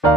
வணக்கம்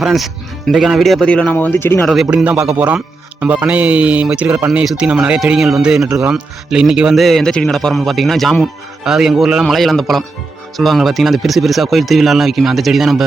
ஃப்ரெண்ட்ஸ் இன்றைக்கான வீடியோ பதிவில் நம்ம வந்து செடி நடுறது எப்படின்னு தான் பார்க்க போகிறோம் நம்ம பண்ணை வச்சிருக்கிற பண்ணையை சுற்றி நம்ம நிறைய செடிகள் வந்து நட்டுருக்கிறோம். இல்லை இன்றைக்கி வந்து எந்த செடி நட போகிறோம்னு பார்த்தீங்கன்னா ஜாமுன். அதாவது எங்கள் ஊர்லலாம் மலையில் அந்த பழம். சொல்லுவாங்க பார்த்தீங்கன்னா அந்த பெருசு பெருசாக கோயில் திருவிழாலாம் வைக்குமே அந்த செடி தான் நம்ம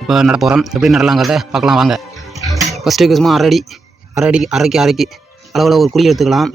இப்போ நட போகிறோம் எப்படி நடலாங்கிறத பார்க்கலாம் வாங்க. ஃபஸ்ட்டு சும்மா அரை அடி அரை அரைக்கி அளவில் ஒரு குழி எடுத்துக்கலாம்.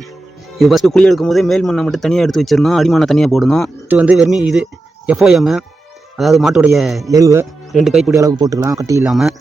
இது ஃபஸ்ட்டு குழி எடுக்கும்போது மேல் மண்ணை மட்டும் தனியாக எடுத்து வச்சிடணும். அடிமண்ணை தனியாக போடணும். இது வந்து வெறுமி இது எஃப்ஓஎம் அதாவது மாட்டுடைய எருவு. ரெண்டு கைப்பிடி அளவுக்கு போட்டுக்கலாம் கட்டி இல்லாமல்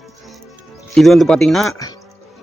இது வந்து பார்த்திங்கன்னா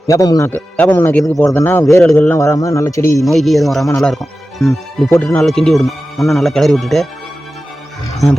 வேப்ப முன்னாக்கு. வேப்ப முன்னாக்கு எதுக்கு போடுறதுன்னா வேரல்கள்லாம் வராமல் நல்ல செடி நோய்க்கு எதுவும் வராமல் நல்லாயிருக்கும் ம் இது போட்டுட்டு நல்லா கிண்டி விடணும். மண்ணை நல்லா கிளறி விட்டுட்டு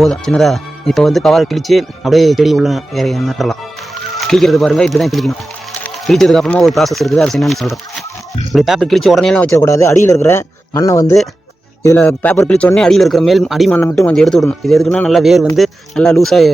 போதும். சின்னதாக இப்போ வந்து கவர் கிழிச்சு அப்படியே செடி உள்ள ஏறி நட்டுறலாம். கிழிக்கிறது பாருங்கள் இப்படி தான் கிழிக்கணும் கிழிச்சதுக்கப்புறமா ஒரு ப்ராசஸ் இருக்குது அது என்னன்னு சொல்கிறேன் இப்படி பேப்பர் கிழிச்சு உடனேலாம் வச்சிடக்கூடாது. அடியில் இருக்கிற மண்ணை வந்து இதில் பேப்பர் கிழிச்ச உடனே அடியில் இருக்கிற மேல் அடி மண்ணை மட்டும் கொஞ்சம் எடுத்து விடணும். இது எதுக்குன்னா நல்லா வேர் வந்து நல்லா லூஸாக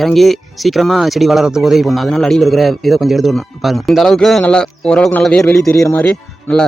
இறங்கி சீக்கிரமாக செடி வளர்கிறதுக்கு உதவி பண்ணும். அதனால் அடியில் இருக்கிற இதை கொஞ்சம் எடுத்து விடணும். பாருங்கள் இந்த அளவுக்கு நல்லா ஓரளவுக்கு நல்லா வேர் வெளியே தெரிகிற மாதிரி நல்லா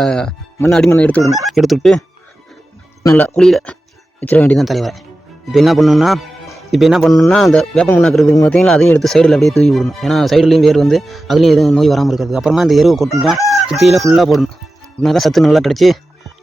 மண் அடிமண்ணை எடுத்து விடணும். எடுத்துவிட்டு நல்லா குழியில் வச்சிட வேண்டியதான் தலைவரை. இப்போ என்ன பண்ணணும்னா இப்போ என்ன பண்ணணும்னா அந்த வேப்ப முன்னாக்குறதுக்கு பார்த்தீங்களா அதையும் எடுத்து சைடில் அப்படியே தூவி விடணும். ஏன்னா சைடுலேயும் வேர் வந்து அதுலேயும் எதுவும் நோய் வராமல் இருக்கிறது. அப்புறமா இந்த எருவை கொட்டணும் சுற்றியில் ஃபுல்லாக போடணும். அப்படின்னா தான் சத்து நல்லா கிடச்சி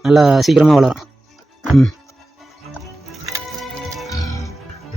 நல்லா சீக்கிரமாக வளரும். ம்.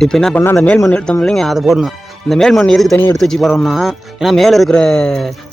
இப்போ என்ன பண்ணால் அந்த மேல் மண் எடுத்தோம் இல்லைங்க அதை போடணும். இந்த மேல் மண் எதுக்கு தனியாக எடுத்து வச்சு போடுறோம்னா ஏன்னா மேலே இருக்கிற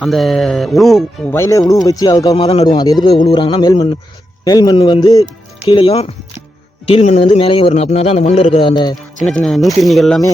அந்த உழுவு வயலே உழுவு வச்சு அதுக்கப்புறமா தான் நடுவோம். அது எதுக்கு உழுவுறாங்கன்னா மேல் மண் மேல் மண் வந்து கீழேயும் கீழ் மண் வந்து மேலேயும் வரணும். அப்படின்னா தான் அந்த மண்ணில் இருக்கிற அந்த சின்ன சின்ன நுண்கிருமிகள் எல்லாமே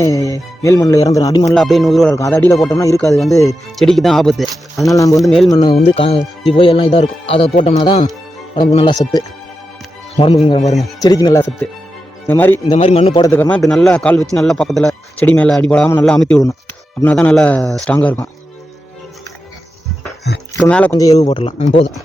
மேல் மண்ணில் இறந்துடும் அடி மண்ணில் அப்படியே நூறு இருக்கும். அது அடியில் போட்டோம்னா இருக்காது வந்து செடிக்கு தான் ஆபத்து. அதனால் நம்ம வந்து மேல் மண்ணை வந்து கா இது போய் எல்லாம் இதாக இருக்கும். அதை போட்டோம்னா தான் உடம்புக்கு நல்லா சத்து. உடம்புக்குங்கிற பாருங்கள் செடிக்கு நல்லா சத்து. இந்த மாதிரி இந்த மாதிரி மண்ணு போடுறதுக்கு இப்படி நல்லா கால் வச்சு நல்லா பக்கத்தில் செடி மேலே அடி போடாமல் நல்லா அமுத்தி விடணும். அப்படின்னா தான் நல்லா ஸ்ட்ராங்காக இருக்கும். இப்போ மேலே கொஞ்சம் எருவு போட்டுடலாம். போதும்.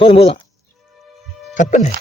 போதும் போதும். கட் பண்ணு.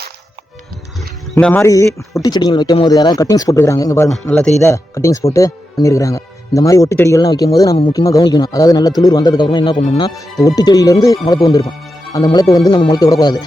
இந்த மாதிரி ஒட்டி செடிகள் வைக்கும் போது அதாவது கட்டிங்ஸ் போட்டுருக்காங்க இங்கே பாருங்கள் நல்லா தெரியுதா? கட்டிங்ஸ் போட்டு பண்ணியிருக்காங்க இந்த மாதிரி ஒட்டி செடிகள்லாம் வைக்கும் போது நம்ம முக்கியமாக கவனிக்கணும். அதாவது நல்ல துளிர் வந்ததுக்கப்புறம் என்ன பண்ணணும்னா இந்த ஒட்டி செடியிலேருந்து முளைப்பு வந்திருக்கும். அந்த முளைப்பு வந்து நம்ம முளைக்க விடக்கூடாது.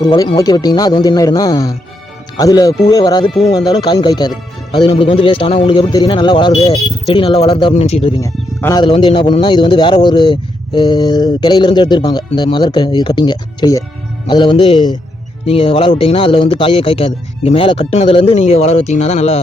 ஒரு முளை முளைக்க விட்டிங்கன்னா அது வந்து என்ன ஆயிடும்னா அதில் பூவே வராது பூவும் வந்தாலும் காயும் காய்க்காது. அது நம்மளுக்கு வந்து வேஸ்ட் ஆனால் உங்களுக்கு எப்படி தெரியும்னா நல்லா வளருது. செடி நல்லா வளருது அப்படின்னு நினச்சிட்டு இருப்பீங்க. ஆனால் அதில் வந்து என்ன பண்ணணும்னா இது வந்து வேற ஒரு கிளையிலேருந்து எடுத்திருப்பாங்க இந்த மதர் க கட்டிங்க செடியை. அதில் வந்து நீங்கள் வளர விட்டிங்கன்னா அதில் வந்து காயே காய்க்காது. இங்கே மேலே கட்டுனதுலேருந்து நீங்கள் வளர வச்சிங்கன்னா தான் நல்லா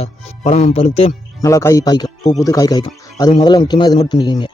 பழம் பழுத்து நல்லா காய் காய்க்கும். பூ பூத்து காய் காய்க்கும். அது முதல்ல முக்கியமாக இதை நோட் பண்ணிக்கோங்க.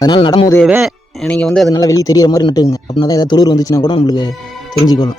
அதனால் நடும்போதேவே நீங்கள் வந்து அது நல்லா வெளியே தெரியிற மாதிரி நட்டுங்க அப்படின்னா தான் ஏதாவது துளிர் வந்துச்சுன்னா கூட நம்மளுக்கு தெரிஞ்சுக்கணும்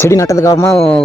செடி நட்டதுக்கு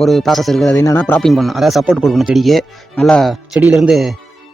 ஒரு ப்ராசஸ் இருக்குது. அது என்னென்னா ப்ராப்பிங் பண்ணணும். அதாவது சப்போர்ட் கொடுக்கணும் செடிக்கு. நல்லா செடியிலேருந்து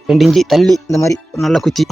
ரெண்டு இன்ச்சு தள்ளி இந்த மாதிரி நல்லா குச்சி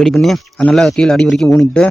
ரெடி பண்ணி அது நல்லா கீழே அடி வரைக்கும் ஊனிட்டு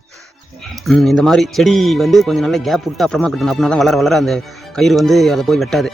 இந்த மாதிரி செடி வந்து கொஞ்சம் நல்லா கேப் விட்டு அப்புறமா கட்டணும். அப்படின்னா தான் வளர வளர அந்த கயிறு வந்து அதை போய் வெட்டாது.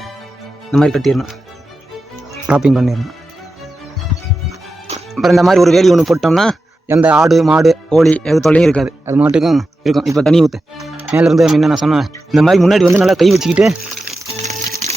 இந்த மாதிரி கட்டிடணும். ட்ராப்பிங் பண்ணிடணும். அப்புறம் இந்த மாதிரி ஒரு வேலி ஒன்று போட்டோம்னா எந்த ஆடு மாடு கோழி எது தொல்லையும் இருக்காது. அது மாட்டுக்கும் இருக்கும். இப்போ தண்ணி ஊற்று மேலேருந்து முன்ன நான் சொன்னேன் இந்த மாதிரி முன்னாடி வந்து நல்லா கை வச்சுக்கிட்டு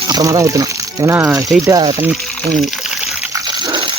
அப்புறமா தான் ஊற்றணும் ஏன்னா ஸ்ட்ரைட்டாக தண்ணி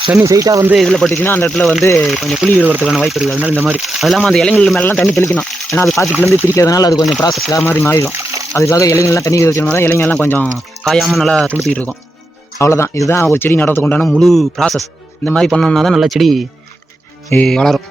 தண்ணி சைட்டாக வந்து இதில் பட்டுச்சுன்னா அந்த இடத்துல வந்து கொஞ்சம் குழி விடுறதுக்கான வாய்ப்பு இருக்குது. அதனால இந்த மாதிரி அது இல்லாமல் அந்த இலைகள் மேலாம் தண்ணி தெளிக்கணும். ஏன்னா அது காற்றுலேருந்து பிரிக்கிறதுனால அது கொஞ்சம் ப்ராசஸ் வேறு மாதிரி மாறிடும். அதுக்காக இலைங்கள்லாம் தண்ணி வச்சோம்னா தான் கொஞ்சம் காயாமல் நல்லா துளுத்திக்கிட்டு இருக்கும். அவ்வளோதான் இதுதான் ஒரு செடி நடுறதுக்கு உண்டான முழு ப்ராசஸ் இந்த மாதிரி பண்ணோம்னா தான் நல்லா செடி வளரும்.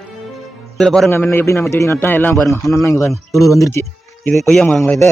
இதில் பாருங்கள் முன்ன எப்படி நம்ம செடி நட்டோம்? எல்லாம் பாருங்கள் ஒன்றா இங்கே பாருங்கள் துளிர் வந்துருச்சு. இது கொய்யா மரங்களா இது?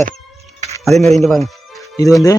அதேமாரி இங்கே பாருங்கள் இது வந்து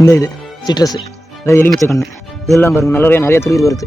இந்த இது சிட்ரஸ். அதாவது எலுமிச்சை கண்ணு இதெல்லாம் பாருங்கள் நல்லபடியாக நிறைய துளிர் வருது.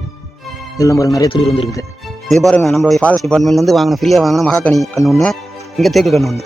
இதெல்லாம் பாருங்கள் நிறைய துளிர் வந்துருக்குது. இது பாருங்கள் நம்மளுடைய ஃபாரஸ்ட் டிபார்ட்மெண்ட்லேருந்து வாங்கின ஃப்ரீயாக வாங்கின மகாக்கனி கண்ணு ஒன்று இங்கே தேக்கு கண்ணு ஒன்று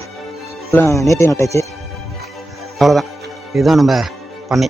இதெல்லாம் நேற்றே நட்டாச்சு. அவ்வளோதான் இதுதான் நம்ம பண்ணை.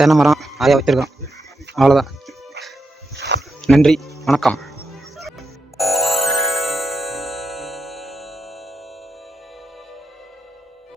தென்னை மரம் நிறையா வச்சுருக்கோம். அவ்வளோதான் நன்றி வணக்கம்.